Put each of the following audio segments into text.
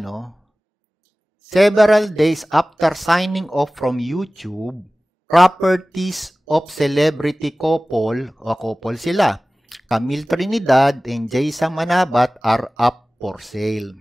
ano, several days after signing off from YouTube, properties of celebrity couple, o couple sila, Camille Trinidad and Jason Manabat are up for sale.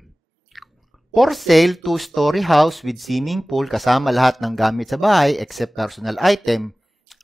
For sale, two-story house with swimming pool kasama lahat ng gamit sa bahay except personal item.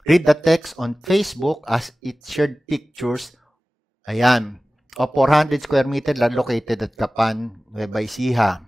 Read the text on Facebook as it shared pictures. Ayan. O 400 square meter located at Kapan, Nueva Ecija.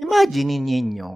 Imagine ninyo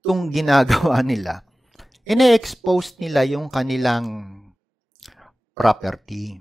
itong ginagawa nila. Ine-expose nila yung kanilang property.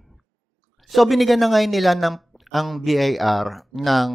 So, binigyan na ngayon nila ng ang BIR ng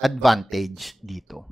advantage dito.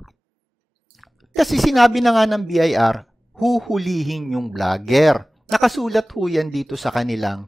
Kasi sinabi na nga ng BIR, huhulihin yung vlogger. Nakasulat ho yan dito sa kanilang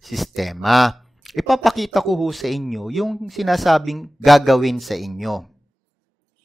sistema. Ipapakita ko ho sa inyo yung sinasabing gagawin sa inyo.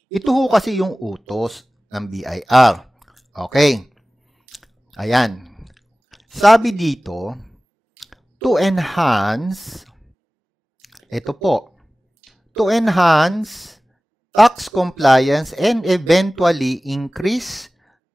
Ito ho kasi yung utos ng BIR. Okay. Ayan. Sabi dito, to enhance, ito po, to enhance tax compliance, and eventually increase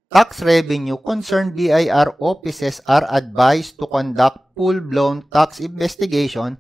tax revenue, concerned BIR offices are advised to conduct full-blown tax investigation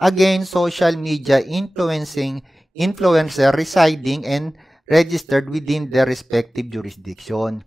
against social media influencing influencer residing and registered within their respective jurisdiction.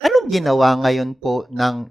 Anong ginawa ngayon po ng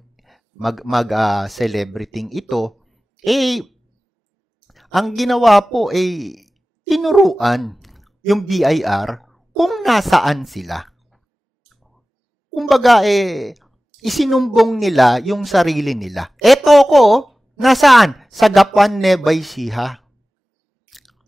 mag, mag uh, celebrity ito? Eh, ang ginawa po ay eh, tinuruan yung BIR kung nasaan sila. Kumbaga, eh, isinumbong nila yung sarili nila. Eto ko, nasaan? Sa Gapan Nebay Siha.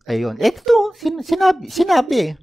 Ayun. Ito, sin- sinabi, sinabi.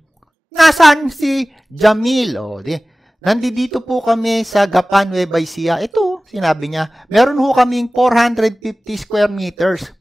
Nasaan si Jamil? O, di, nandito po kami sa Gapan Nueva Ecija. Ito, sinabi niya, meron ho kaming 450 square meters.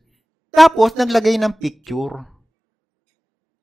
Tapos, naglagay ng picture.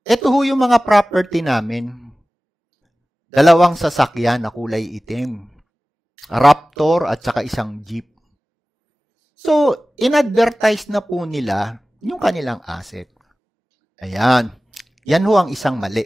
Ito ho yung mga property namin. Dalawang sasakyan na kulay itim. Raptor at saka isang jeep. So, inadvertise na po nila yung kanilang asset. Ayan. Yan ho ang isang mali.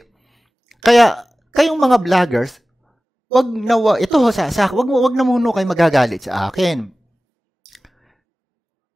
Kaya, kayong mga vloggers, wag na, ito ho, sa, sa, wag, wag na muna kayo magagalit sa akin.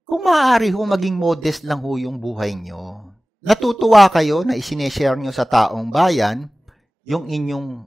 Kung maaari ho, maging modest lang ho yung buhay nyo natutuwa kayo na isineshare nyo sa taong bayan yung inyong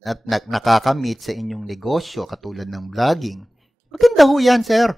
at na, nakakamit sa inyong negosyo katulad ng vlogging. Maganda ho yan, sir.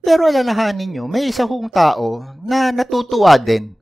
Pero alalahanin nyo, may isa hong tao na natutuwa din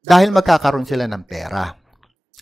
dahil magkakaroon sila ng pera.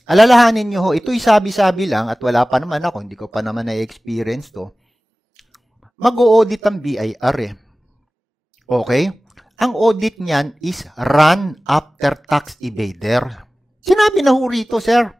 Alalahanin nyo ho, ito'y sabi-sabi lang at wala pa naman ako, hindi ko pa naman na-experience to. Mag-audit ang BIR eh. Okay? Ang audit niyan is run after tax evader. Sinabi na ho rito, sir.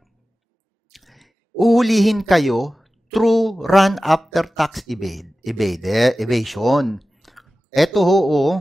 Uhulihin kayo through run after tax evade, evade, evasion. Ito ho, oh,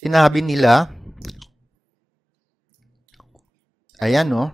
sinabi nila, ayan, no, oh.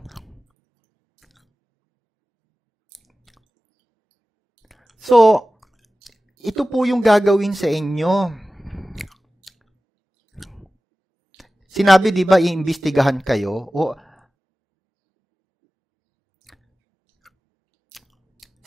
So, ito po yung gagawin sa inyo. Sinabi 'di ba iimbestigahan kayo o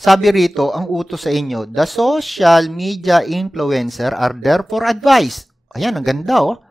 Sabi rito, ang utos sa inyo, the social media influencer are therefore advised. Ayan, ang ganda oh.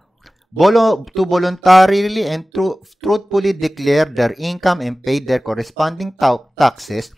Bolo, to voluntarily and tru- truthfully declare their income and pay their corresponding ta- taxes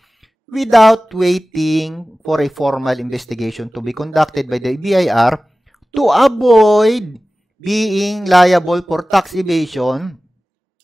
without waiting for a formal investigation to be conducted by the BIR to avoid being liable for tax evasion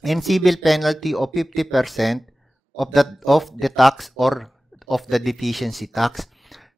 and civil penalty of 50% of the of the tax or of the deficiency tax.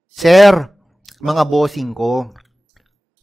Sir, mga bossing ko,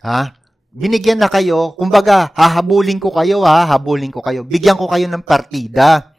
ha? Binigyan na kayo, kumbaga, hahabulin ko kayo ha, habulin ko kayo. Bigyan ko kayo ng partida.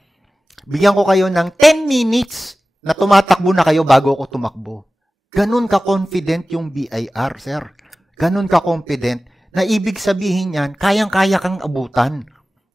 Bigyan ko kayo ng 10 minutes na tumatakbo na kayo bago ako tumakbo. Ganun ka-confident yung BIR, sir. Ganun ka-confident na ibig sabihin niyan, kayang-kaya kang abutan.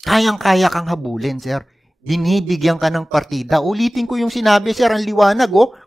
Kayang-kaya kang habulin, sir. Binibigyan ka ng partida. Ulitin ko yung sinabi, sir, ang liwanag, oh.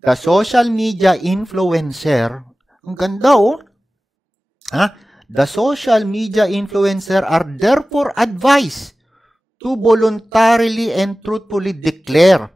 The social media influencer, ang ganda, oh. Ha? The social media influencer are therefore advised to voluntarily and truthfully declare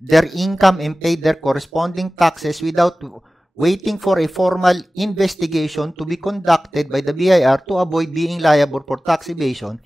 their income and pay their corresponding taxes without waiting for a formal investigation to be conducted by the BIR to avoid being liable for tax evasion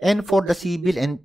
and for the civil and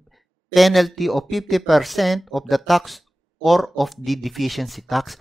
penalty of 50% of the tax or of the deficiency tax.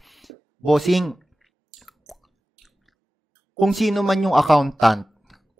Bossing, kung sino man yung accountant,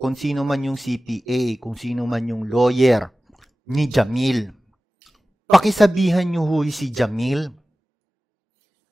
kung sino man yung CPA, kung sino man yung lawyer ni Jamil, pakisabihan nyo huy si Jamil,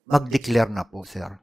mag-declare na po, sir.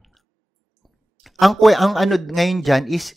Ang, ang ano ngayon dyan is,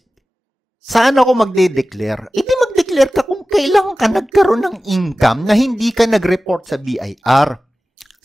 saan ako magde-declare? Hindi e mag-declare ka kung kailan ka nagkaroon ng income na hindi ka nag-report sa BIR.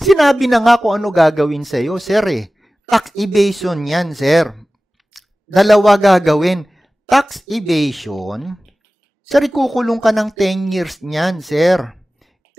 Sinabi na nga kung ano gagawin sa iyo, sir eh. Tax evasion yan, sir. Dalawa gagawin. Tax evasion, sir, ikukulong ka ng 10 years niyan, sir.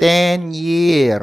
10 year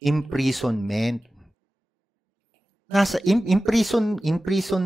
imprisonment. Nasa in, imprison, imprison,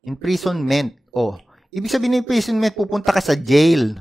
imprisonment. Oh, ibig sabihin ng imprisonment, pupunta ka sa jail.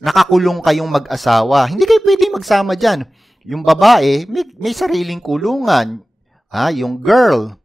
Nakakulong kayong mag-asawa. Hindi kayo pwede magsama dyan. Yung babae, may, may sariling kulungan. Ha? Yung girl,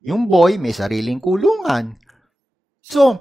yung boy, may sariling kulungan. So,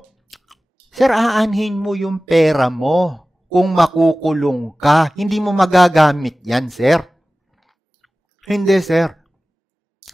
sir, aanhin mo yung pera mo kung makukulong ka. Hindi mo magagamit yan, sir. Hindi, sir.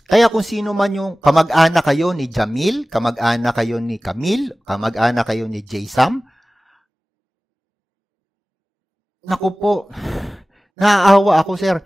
Kaya kung sino man yung kamag-anak kayo ni Jamil, kamag-anak kayo ni Camille, kamag-anak kayo ni Jaysam, naku po, naaawa ako, sir.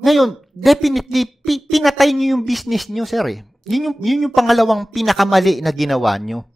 Ngayon, definitely, pinatay niyo yung business niyo, sir. Eh. Yun, yung, yun yung pangalawang pinakamali na ginawa niyo.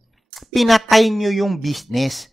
Pinatay niyo yung business.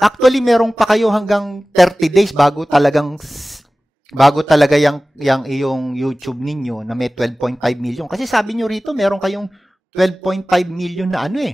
Actually, meron pa kayo hanggang 30 days bago talagang bago talaga yung, yung iyong YouTube ninyo na may 12.5 million. Kasi sabi nyo rito, meron kayong 12.5 million na ano eh,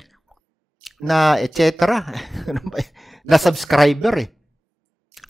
na et cetera, na subscriber eh.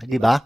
Di ba?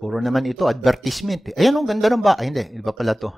Puro naman ito, advertisement eh. Ayan, ang ganda ng ba? Ay, hindi, iba pala to.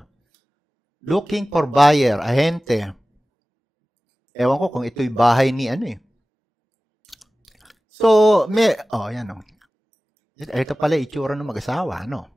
Looking for buyer, ahente. Ewan ko kung ito'y bahay ni ano eh, So, may, oh, ayan oh. Ito pala itsura ng mag-asawa, no?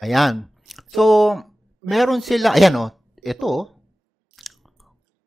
Ayan. So, meron sila, ayan oh, ito.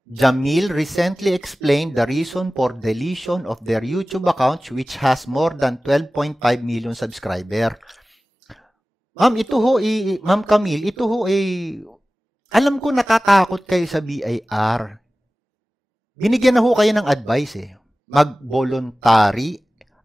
Jamil recently explained the reason for deletion of their YouTube account which has more than 12.5 million subscriber. Ma'am, ito ho, i, Ma'am Camille, ito ho, eh, alam ko natatakot kayo sa BIR. Binigyan na ho kayo ng advice eh mag-voluntary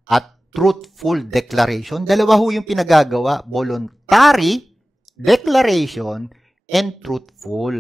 at truthful declaration. Dalawa ho yung pinagagawa, voluntary declaration and truthful.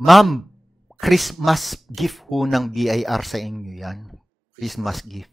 Ma'am, Christmas gift ho ng BIR sa inyo yan. Christmas gift.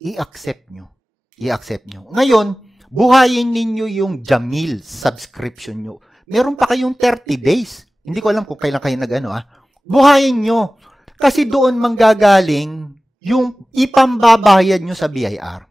I-accept nyo. I-accept nyo. Ngayon, buhayin ninyo yung Jamil subscription nyo. Meron pa kayong 30 days. Hindi ko alam kung kailan kayo nag-ano ah. Buhayin nyo. Kasi doon manggagaling yung ipambabayad nyo sa BIR.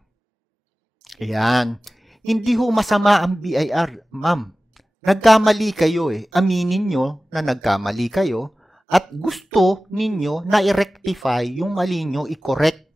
Ayan. Hindi ho masama ang BIR, ma'am. Nagkamali kayo eh. Aminin nyo na nagkamali kayo at gusto ninyo na i-rectify yung mali nyo, i-correct.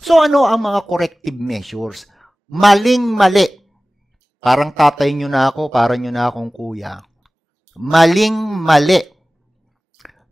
So ano ang mga corrective measures? Maling-mali. Parang tatay nyo na ako, parang nyo na akong kuya. Maling-mali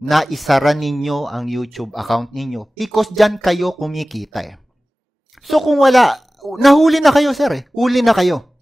na isara ninyo ang YouTube account ninyo because dyan kayo kumikita eh. So kung wala, nahuli na kayo sir eh. Huli na kayo.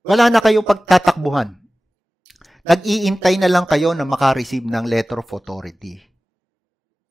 Wala na kayo pagtatakbuhan. Nag-iintay na lang kayo na makareceive ng letter of authority.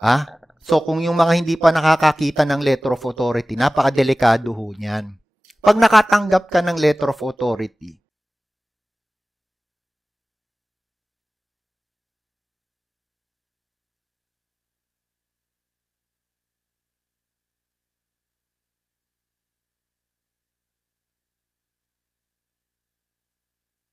Ah? So kung yung mga hindi pa nakakakita ng letter of authority, napakadelikado ho niyan. Pag nakatanggap ka ng letter of authority,